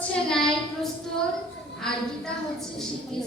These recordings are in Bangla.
হচ্ছে ন্যায় প্রস্তুত আর গীতা হচ্ছে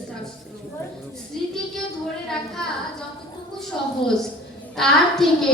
শাস্ত্র স্মৃতিকে ধরে রাখা যতটুকু সহজ, তার থেকে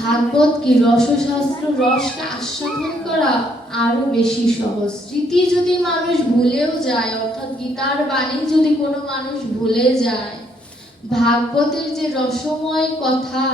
ভাগবত কি রসশাস্ত্র রসকে আস্বাদন করা আরও বেশি সহজ। স্মৃতি যদি মানুষ ভুলেও যায়, অর্থাৎ গীতার বাণী যদি কোনো মানুষ ভুলে যায়, ভাগবতের যে রসময় কথা,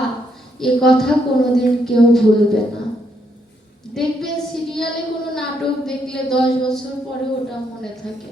এ কথা কোনোদিন কেউ ভুলবে না। দেখবেন সিরিয়ালে কোনো নাটক দেখলে দশ বছর পরে ওটা মনে থাকে,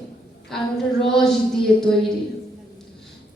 কারণ ওটা রস দিয়ে তৈরি।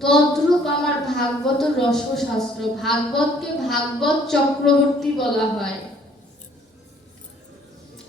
তদ্রূপ আমার ভাগবত রসশাস্ত্র, ভাগবতকে ভাগবত চক্রবর্তী বলা হয়।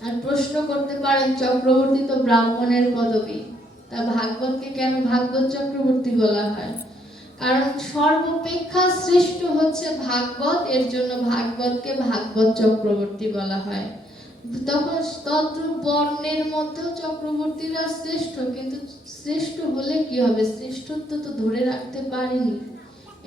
আর প্রশ্ন করতে পারেন, চক্রবর্তী তো ব্রাহ্মণের পদবী, তা ভাগবতকে কেন ভাগবত চক্রবর্তী বলা হয়? কারণ সর্বপেক্ষা শ্রেষ্ঠ হচ্ছে ভাগবত, এর জন্য ভাগবতকে ভাগবত চক্রবর্তী বলা হয়। তখন তদ্রূপ বর্ণের মধ্যেও চক্রবর্তীরা শ্রেষ্ঠ, কিন্তু শ্রেষ্ঠ হলে কি হবে? শ্রেষ্ঠত্ব তো ধরে রাখতে পারেনি।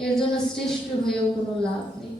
এর জন্য শ্রেষ্ঠ হয়েও কোনো লাভ নেই।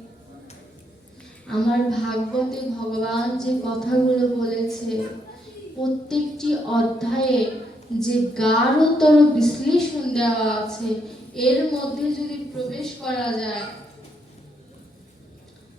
আমার ভাগবতে ভগবান যে কথাগুলো বলেছে, প্রত্যেকটি অধ্যায়ে যে গাঢ়তর বিশ্লেষণ দেওয়া আছে, এর মধ্যে যদি প্রবেশ করা যায়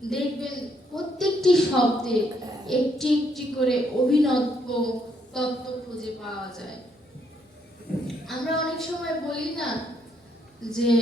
দেখবেন প্রত্যেকটি শব্দে একটি একটি করে অভিনব তত্ত্ব খুঁজে পাওয়া যায়। আমরা অনেক সময় বলি না যে,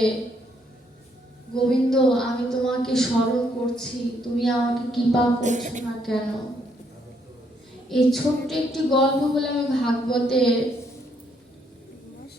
গোবিন্দ, আমি তোমাকে স্মরণ করছি, তুমি আমাকে কৃপা করছ না কেন? এই ছোট্ট একটি গল্প বলে আমি ভাগবতে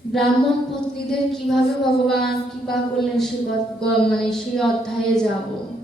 ব্রাহ্মণ পত্নীদের কীভাবে ভগবান কৃপা করলেন সে মানে সেই অধ্যায়ে যাব।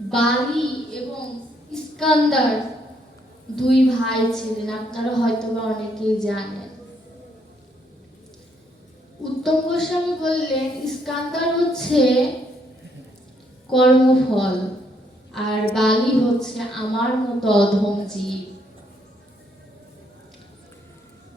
বালি এবং ইস্কান্দার দুই ভাই ছিলেন। আপনারা হয়তো বা অনেকেই জানেন। উত্তম গোস্বামী বললেন, ইস্কান্দার হচ্ছে কর্মফল আর বালি হচ্ছে আমার মতো অধম জীব।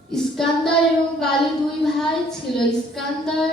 ইস্কান্দার এবং বালি দুই ভাই ছিল। ইস্কান্দার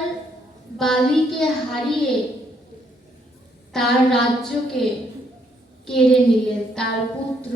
বালিকে হারিয়ে তার রাজ্যকে কেড়ে নিলেন তার পুত্র,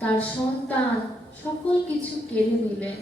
তার সন্তান, সকল কিছু কেড়ে নিলেন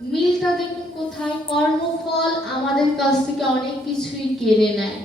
মিলটা দেখুন কোথায়? কর্মফল আমাদের কাছ থেকে অনেক কিছুই কেড়ে নেয়।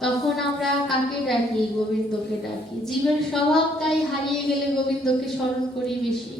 তখন আমরা কাকে ডাকি? গোবিন্দকে ডাকি। জীবের স্বভাব তাই হারিয়ে গেলে গোবিন্দকে স্মরণ করি বেশি।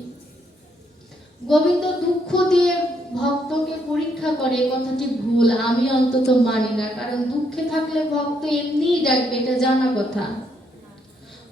গোবিন্দ দুঃখ দিয়ে ভক্তকে পরীক্ষা করে কথাটি ভুল, আমি অন্তত মানি না, কারণ দুঃখে থাকলে ভক্ত এমনিই ডাকবে, এটা জানা কথা।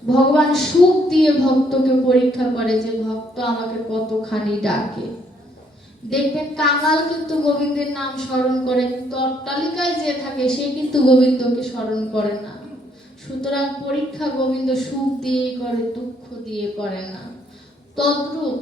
ভগবান সুখ দিয়ে ভক্তকে পরীক্ষা করে যে ভক্ত আমাকে কতখানি ডাকে। দেখবেন কাঙাল কিন্তু গোবিন্দের নাম স্মরণ করে কিন্তু অট্টালিকায় যে থাকে, সে কিন্তু গোবিন্দকে স্মরণ করে না। সুতরাং পরীক্ষা গোবিন্দ সুখ দিয়ে করে, দুঃখ দিয়ে করে না। তদ্রূপ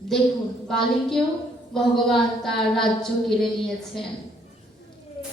দেখুন, বালিকেও ভগবান তার রাজ্য কেড়ে নিয়েছেন।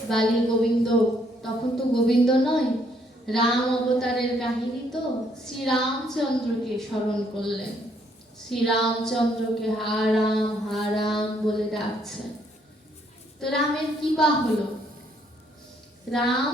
বালি গোবিন্দ, তখন তো গোবিন্দ নয়, রাম অবতারের কাহিনী তো শ্রীরামচন্দ্রকে স্মরণ করলেন। শ্রীরামচন্দ্রকে হা রাম হা রাম বলে ডাকছেন। তো রামের কি বা হলো? রাম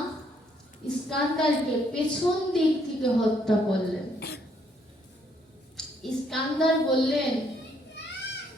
ইস্কান্দারকে পেছন দিক থেকে হত্যা করলেন। ইস্কান্দার বললেন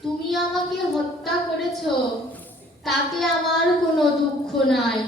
তুমি আমাকে হত্যা করেছ, তাতে আমার কোনো দুঃখ নাই।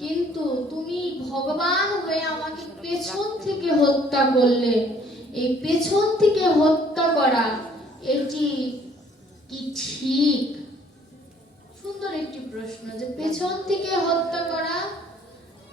কিন্তু তুমি ভগবান হয়ে আমাকে পেছন থেকে হত্যা করলে। এই পেছন থেকে হত্যা করা, এটি কি ঠিক? সুন্দর একটি প্রশ্ন যে পেছন থেকে হত্যা করা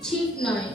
ঠিক নয়।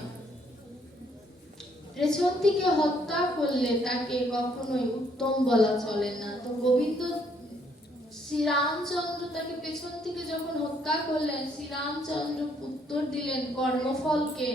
থেকে হত্যা করলে তাকে কখনোই উত্তম বলা চলে না। তো গোবিন্দ শ্রীরামচন্দ্র তাকে পেছন থেকে যখন হত্যা করলেন, শ্রীরামচন্দ্র উত্তর দিলেন কর্মফলকে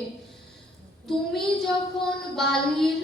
তুমি যখন বালির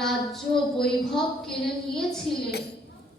রাজ্য বৈভব কেড়ে নিয়েছিলে,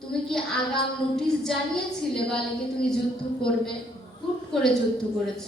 তুমি কি আগাম নোটিশ জানিয়েছিলে বালিকে তুমি যুদ্ধ করবে? হুট করে যুদ্ধ করেছ।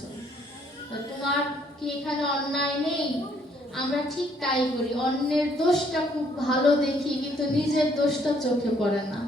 তোমার কি এখানে অন্যায় নেই? আমরা ঠিক তাই করি। অন্যের দোষটা খুব ভালো দেখি, কিন্তু নিজের দোষটা চোখে পড়ে না।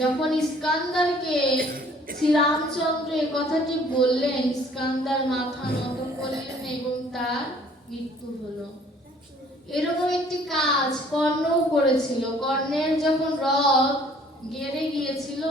যখন ইস্কান্দারকে শ্রীরামচন্দ্র এ কথাটি বললেন, ইস্কান্দার মাথা নত করলেন এবং তার মৃত্যু হলো। এরকম একটি কাজ কর্ণও করেছিল। কর্ণের যখন রথ গেড়ে গিয়েছিল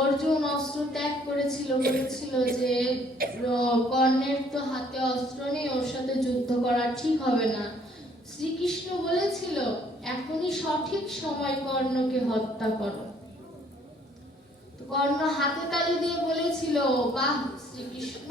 অর্জুন অস্ত্র ত্যাগ করেছিল, বলেছিল যে কর্ণের তো হাতে অস্ত্র নেই, ওর সাথে যুদ্ধ করা ঠিক হবে না। শ্রীকৃষ্ণ বলেছিল, এখনই সঠিক সময় কর্ণকে হত্যা করো। কর্ণ হাতে তালি দিয়ে বলেছিল, বাহ, শ্রীকৃষ্ণ,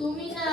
তুমি না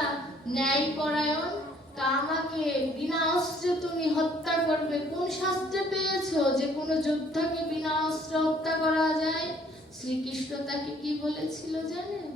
ন্যায় পরায়ণ তা আমাকে বিনা অস্ত্রে তুমি হত্যা করবে। কোন শাস্ত্রে পেয়েছ যে কোনো যোদ্ধাকে বিনা অস্ত্রে হত্যা করা যায়? শ্রীকৃষ্ণ তাকে কি বলেছিল জানেন?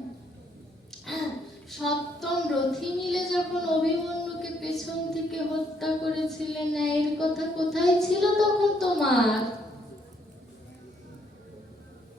সপ্তম রথী মিলে যখন অভিমন্যুকে পেছন থেকে হত্যা করেছিলেন, ন্যায়ের কথা কোথায় ছিল তখন তোমার?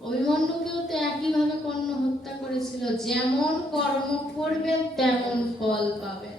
অভিমন্যুকেও তো একইভাবে কর্ণ হত্যা করেছিল, যেমন কর্ম করবেন, তেমন ফল পাবেন।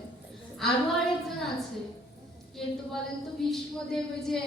আরও আরেকজন আছে, কে তো বলেন তো, ভীষ্মদেব, ওই যে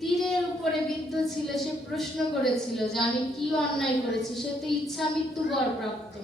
তীরের উপরে বিদ্ধ ছিল, সে প্রশ্ন করেছিল যে আমি কি অন্যায় করেছি? সে তো ইচ্ছা মৃত্যু বর প্রাপ্ত।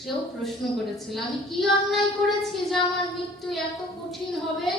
সেও প্রশ্ন করেছিল, আমি কি অন্যায় করেছি যে আমার মৃত্যু এত কঠিন হবে?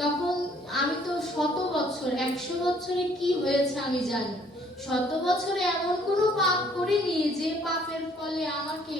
তখন আমি তো শত বছর, একশো বছরে কি হয়েছে আমি জানি। শত বছরে এমন কোনো পাপ করিনি যে পাপের ফলে আমাকে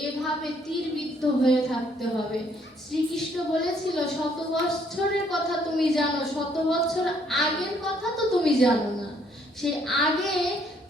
এভাবে তীরবিদ্ধ হয়ে থাকতে হবে। শ্রীকৃষ্ণ বলেছিল, শত বছরের কথা তুমি জানো, শত বছর আগের কথা তো তুমি জানো না। সে আগে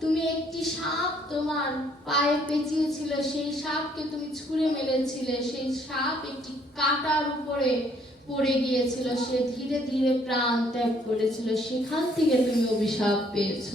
তুমি একটি সাপ তোমার পায়ে পেঁচিয়েছিল, সেই সাপকে তুমি ছুঁড়ে মেরেছিলে, সেই সাপ একটি কাটার উপরে পড়ে গিয়েছিল, সে ধীরে ধীরে প্রাণ ত্যাগ করেছিল। সেখান থেকে তুমি অভিশাপ পেয়েছ।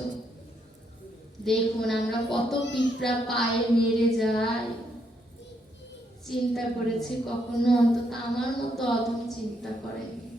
দেখুন আমরা কত পিঁপড়া পায়ে মেরে যাই। চিন্তা করেছি, কখনো অন্তত আমার মতো অধম চিন্তা করেনি।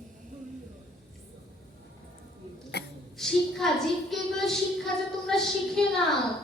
শিক্ষা, জীবকে এগুলো শিক্ষা যে তোমরা শিখে নাও।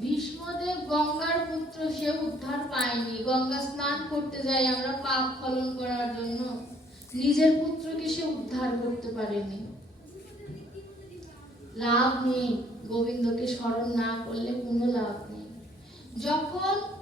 ভীষ্মদেব গঙ্গার পুত্র, সে উদ্ধার পায়নি। গঙ্গা স্নান করতে যায় আমরা পাপ ফলন করার জন্য। নিজের পুত্রকে সে উদ্ধার করতে পারেনি। লাভ নেই। গোবিন্দকে স্মরণ না করলে কোনো লাভ নেই। যখন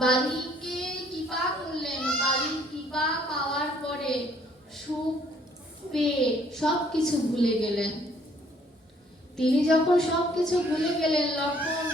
বালিকে কৃপা করলেন, বালির কৃপা পাওয়ার পরে সুখ পেয়ে সবকিছু ভুলে গেলেন। তিনি যখন সবকিছু ভুলে গেলেন লক্ষণ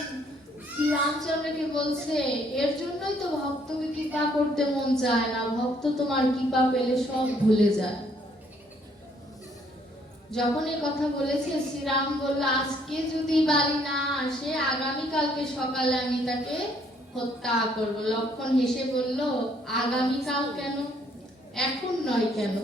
শ্রী রামচন্দ্রকে বলছে, এর জন্যই তো ভক্তকে কৃপা করতে মন চায় না, ভক্ত তোমার কৃপা পেলে সব ভুলে যায়। যখন এই কথা বলেছে, শ্রীরাম বলল, আজকে যদি বালি না আসে, আগামীকালকে সকালে আমি তাকে হত্যা করব। লক্ষণ হেসে বলল, আগামীকাল কেন? এখন নয় কেন?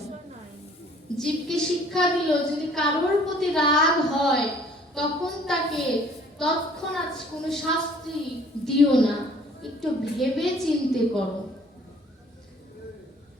জীবকে শিক্ষা দিল, যদি কারোর প্রতি রাগ হয়, তখন তাকে তৎক্ষণাৎ কোনো শাস্তি দিও না। একটু ভেবে চিনতে করো।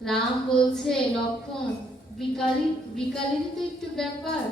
রাম বলছে, লক্ষণ, বিকালি, বিকালেরই তো একটু ব্যাপার।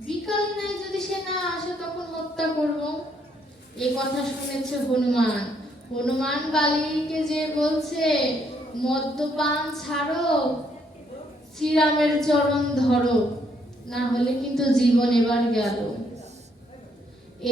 বিকাল নাই যদি সে না আসে, তখন হত্যা করব। এই কথা শুনেছে হনুমান। হনুমান বালিকে যে বলছে, মদ্যপান ছাড়ো, শ্রীরামের চরণ ধরো, না হলে কিন্তু জীবন এবার গেল।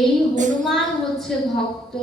এই হনুমান হচ্ছে ভক্ত,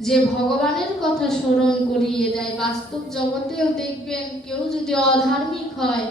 যে ভগবানের কথা স্মরণ করিয়ে দেয়। বাস্তব জগতেও দেখবেন, কেউ যদি অধার্মিক হয়,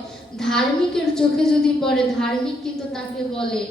ধার্মিকের চোখে যদি পড়ে, ধার্মিক কিন্তু তাকে বলে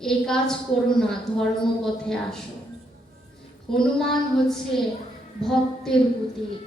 এই কাজ করো না, ধর্মপথে আসো। হনুমান হচ্ছে ভক্তের প্রতীক।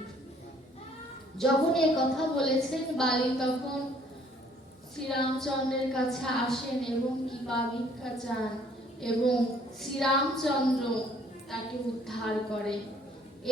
যখন এ কথা বলেছেন বালি তখন শ্রীরামচন্দ্রের কাছে আসেন এবং কৃপা ভিক্ষা চান এবং শ্রীরামচন্দ্র তাকে উদ্ধার করে।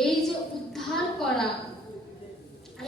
এই যে উদ্ধার করা,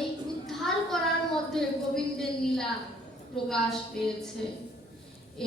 এই উদ্ধার করার মধ্যে গোবিন্দের লীলা প্রকাশ পেয়েছে।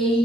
এই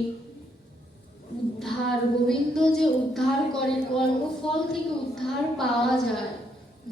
উদ্ধার, গোবিন্দ যে উদ্ধার করে, কর্মফল থেকে উদ্ধার পাওয়া যায়।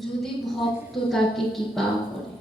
যদি ভক্ত তাকে কৃপা করে।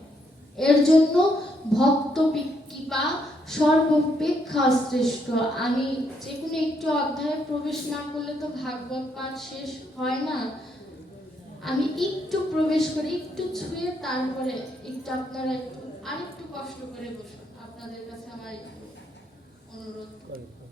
এর জন্য ভক্ত কৃপা সর্বাপেক্ষা শ্রেষ্ঠ। আমি যে কোনো একটু অধ্যায়ে প্রবেশ না করলে তো ভাগবত পাঠ শেষ হয় না। আমি একটু প্রবেশ করে একটু ছুঁয়ে তারপরে একটু আপনারা একটু আরেকটু কষ্ট করে বসুন। আপনাদের কাছে আমার অনুরোধ।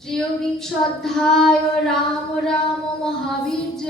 ত্রিয়বিংশ অধ্যায় রাম রাম মহাবীর্য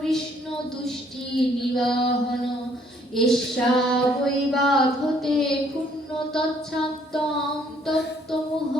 কৃষ্ণ দুষ্টি নিবাহন। বৈবাদ হতে ক্ষুণ্ণ তচ্ছান্তম তত্ত্বমোহ।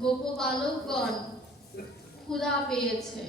গোপ বালকগণ ক্ষুধা পেয়েছে।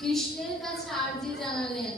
কৃষ্ণের কাছে আর্জি জানালেন,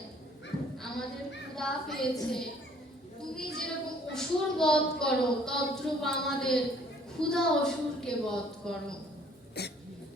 আমাদের ক্ষুধা পেয়েছে। তুমি যেরকম অসুর বধ করো, তদ্রূপ আমাদের ক্ষুধা অসুরকে বধ করো।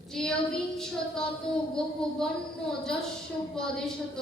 ত্রয়োবিংশ তত গোপবর্ণ যস্য পদেশত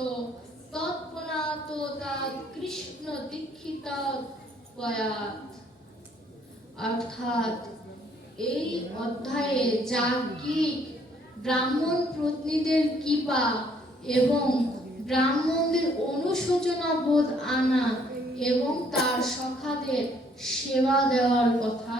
তৎপনাত তাৎ কৃষ্ণ দীক্ষিত পয়াত অর্থাৎ এই অধ্যায়ে যাজ্ঞিক ব্রাহ্মণ পত্নীদের কৃপা এবং ব্রাহ্মণদের অনুশোচনা বোধ আনা এবং তার সখাদের সেবা দেওয়ার কথা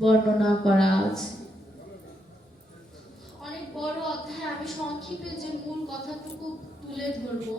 বর্ণনা করা আছে। অনেক বড় অধ্যায় আমি সংক্ষেপে যে মূল কথাটুকু তুলে ধরবো,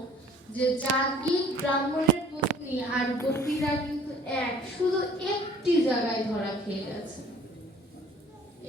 যে যাজ্ঞিক ব্রাহ্মণের পত্নী আর গোপীরা কিন্তু এক, শুধু একটি জায়গায় ধরা খেয়ে গেছে।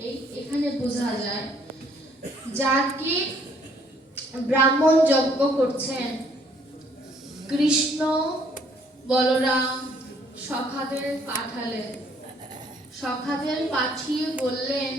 এই এখানে বোঝা যায় যাজ্ঞিক ব্রাহ্মণ যজ্ঞ করছেন কৃষ্ণ বলরাম, সখাদের পাঠালেন। সখাদের পাঠিয়ে বললেন,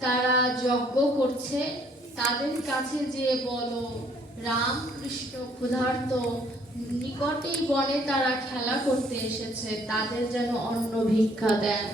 তারা যজ্ঞ করছে। তাদের কাছে যে বলো রাম কৃষ্ণ ক্ষুধার্ত। নিকটেই বনে তারা খেলা করতে এসেছে। তাদের যেন অন্ন ভিক্ষা দেন।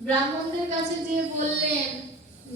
ব্রাহ্মণদের কাছে যে বললেন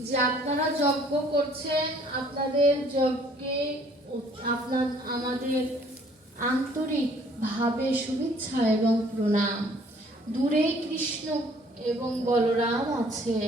যে, আপনারা যজ্ঞ করছেন, আপনাদের যজ্ঞে আপনার, আমাদের আন্তরিক ভাবে শুভেচ্ছা এবং প্রণাম। দূরে কৃষ্ণ এবং বলরাম আছে,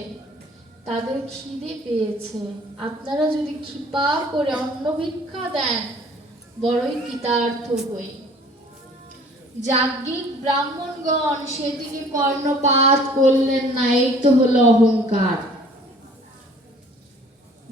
তাদের খিদে পেয়েছে। আপনারা যদি কৃপা করে অন্ন ভিক্ষা দেন, বড়ই কৃতার্থ হই। যাজ্ঞিক ব্রাহ্মণগণ সেদিকে কর্ণপাত করলেন না, এই তো হলো অহংকার।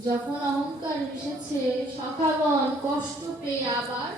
যখন অহংকার এসেছে, সখাগণ কষ্ট পেয়ে আবার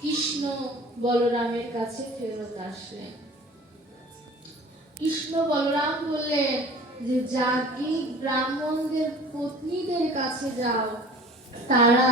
কৃষ্ণ বলরামের কাছে ফেরত আসলেন কৃষ্ণ বলরাম বললেন যে যাজ্ঞিক ব্রাহ্মণদের পত্নীদের কাছে যাও, তারা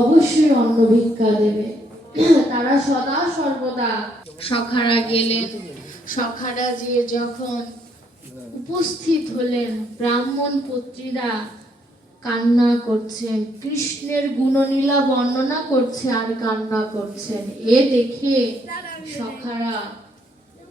অবশ্যই অন্ন ভিক্ষা দেবে। তারা সদা সর্বদা সখারা গেলেন। সখারা যে যখন উপস্থিত হলেন, ব্রাহ্মণ পত্রীরা কান্না করছেন। কৃষ্ণের গুণনীলা বর্ণনা করছে আর কান্না করছেন। এ দেখে সখারা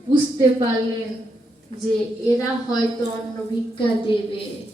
বুঝতে পারলেন যে এরা হয়তো অন্ন ভিক্ষা দেবে।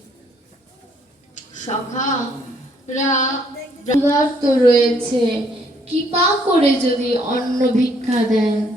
সখারা ক্ষুধার্ত রয়েছে। কৃপা করে যদি অন্ন ভিক্ষা দেন।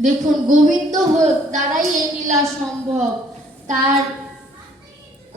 দেখুন, গোবিন্দ হ- দ্বারাই এই লীলা সম্ভব। তার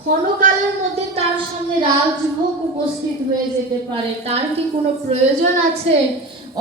ক্ষণকালের মধ্যে তার সামনে রাজভোগ উপস্থিত হয়ে যেতে পারে। তার কি কোনো প্রয়োজন আছে?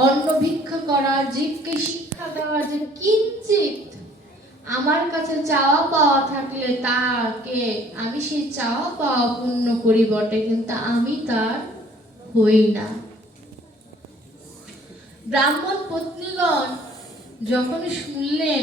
অন্ন ভিক্ষা করার জীবকে শিক্ষা দেওয়ার যে কিঞ্চিত আমার কাছে চাওয়া পাওয়া থাকলে তাকে আমি সেই চাওয়া পাওয়া পূর্ণ করি বটে, কিন্তু আমি তার হই না। ব্রাহ্মণ পত্নীগণ যখন শুনলেন,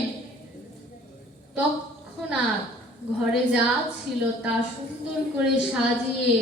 তৎক্ষণাৎ ঘরে যা ছিল তা সুন্দর করে সাজিয়ে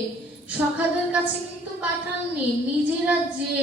সখাদের কাছে কিন্তু পাঠাননি, নিজেরা যে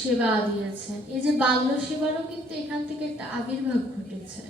সেবা দিয়েছেন এই যে বাল্য সেবারও কিন্তু এখান থেকে একটা আবির্ভাব ঘটেছে।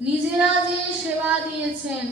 নিজেরা যে সেবা দিয়েছেন,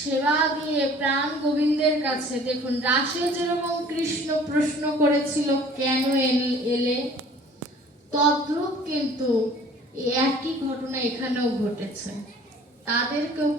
সেবা দিয়ে প্রাণ গোবিন্দের কাছে দেখুন, রাসে যেরকম কৃষ্ণ প্রশ্ন করেছিল, কেন এলে তদ্রূপ কিন্তু একই ঘটনা এখানেও ঘটেছে। তাদেরকেও